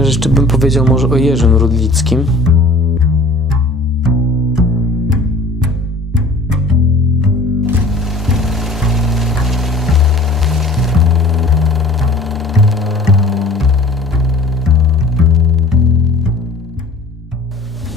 Myślę, że jeszcze bym powiedział może o Jerzym Rudlickim.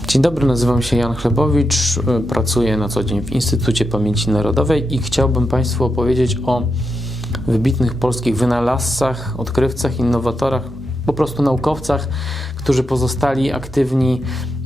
Dzień dobry, nazywam się Jan Chlebowicz, y, pracuję na co dzień w Instytucie Pamięci Narodowej i chciałbym Państwu opowiedzieć o wybitnych polskich wynalazcach, odkrywcach, innowatorach, po prostu naukowcach, którzy pozostali aktywni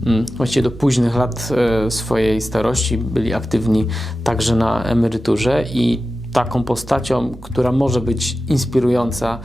mm, właściwie do późnych lat e, swojej starości, byli aktywni także na emeryturze i taką postacią, która może być inspirująca,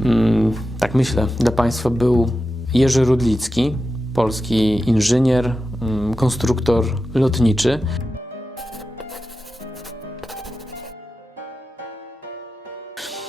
mm, tak myślę, dla Państwa był Jerzy Rudlicki, polski inżynier, mm, konstruktor lotniczy.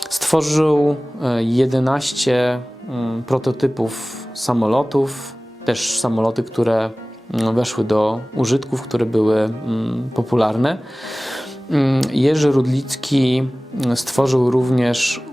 Stworzył e, 11 mm, prototypów samolotów, też samoloty, które mm, weszły do użytków, które były mm, popularne. Jerzy Rudlicki stworzył również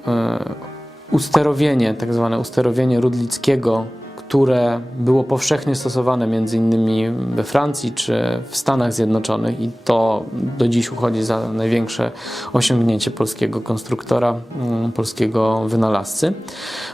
usterowienie, tak zwane usterowienie Rudlickiego, które było powszechnie stosowane między innymi we Francji czy w Stanach Zjednoczonych i to do dziś uchodzi za największe osiągnięcie polskiego konstruktora, mm, polskiego wynalazcy.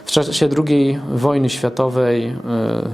W czasie II wojny światowej, y,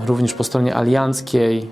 również po stronie alianckiej, y,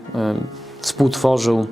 współtworzył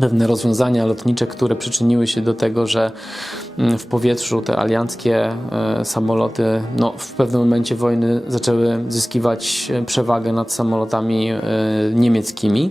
pewne rozwiązania lotnicze, które przyczyniły się do tego, że mm, w powietrzu te alianckie e, samoloty no, w pewnym momencie wojny zaczęły zyskiwać e, przewagę nad samolotami e, niemieckimi.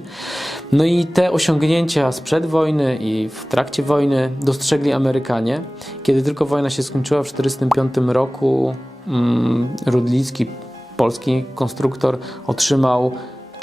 No i te osiągnięcia sprzed wojny i w trakcie wojny dostrzegli Amerykanie. Kiedy tylko wojna się skończyła w 1945 roku, mm, Rudlicki, polski konstruktor, otrzymał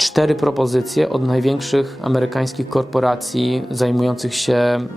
cztery propozycje od największych amerykańskich korporacji zajmujących się mm,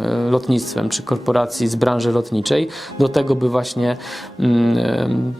e, lotnictwem, czy korporacji z branży lotniczej, do tego, by właśnie mm, em,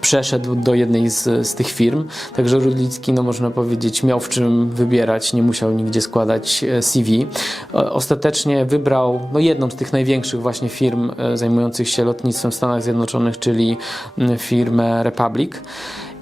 przeszedł do jednej z, z tych firm. Także Rudlicki, no można powiedzieć, miał w czym wybierać, nie musiał nigdzie składać e, CV. Ostatecznie wybrał no, jedną z tych największych właśnie firm e, zajmujących się lotnictwem w Stanach Zjednoczonych, czyli mm, firmę Republic.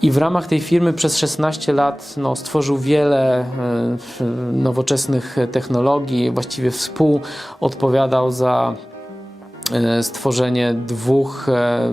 I w ramach tej firmy przez 16 lat no, stworzył wiele e, nowoczesnych technologii, właściwie współodpowiadał za e, stworzenie dwóch e,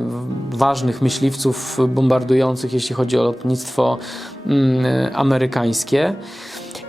ważnych myśliwców bombardujących, jeśli chodzi o lotnictwo mm, amerykańskie.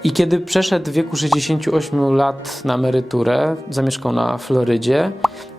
I kiedy przeszedł w wieku 68 lat na emeryturę, zamieszkał na Florydzie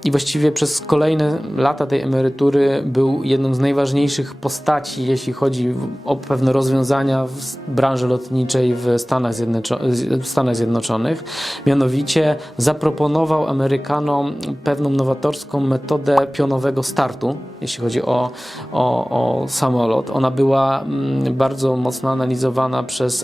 i właściwie przez kolejne lata tej emerytury był jedną z najważniejszych postaci, jeśli chodzi o pewne rozwiązania w branży lotniczej w Stanach, Zjednoczo- w Stanach Zjednoczonych. Mianowicie zaproponował Amerykanom pewną nowatorską metodę pionowego startu, jeśli chodzi o, o, o samolot. Ona była mm, bardzo mocno analizowana przez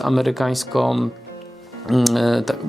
amerykańską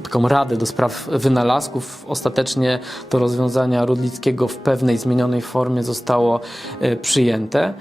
taką radę do spraw wynalazków. Ostatecznie to rozwiązania Rudlickiego w pewnej zmienionej formie zostało e, przyjęte.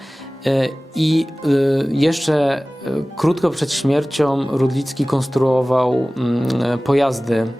E, I e, jeszcze e, krótko przed śmiercią Rudlicki konstruował mm, pojazdy mm,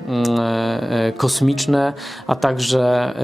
kosmiczne, a także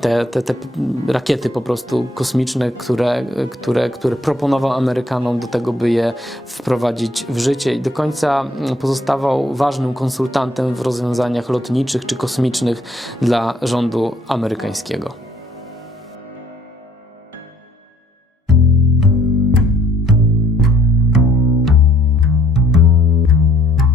te, te, te rakiety po prostu kosmiczne, które, które, które proponował Amerykanom do tego, by je wprowadzić w życie i do końca mm, pozostawał ważnym konsultantem w rozwiązaniach lotniczych czy kosmicznych dla rządu amerykańskiego.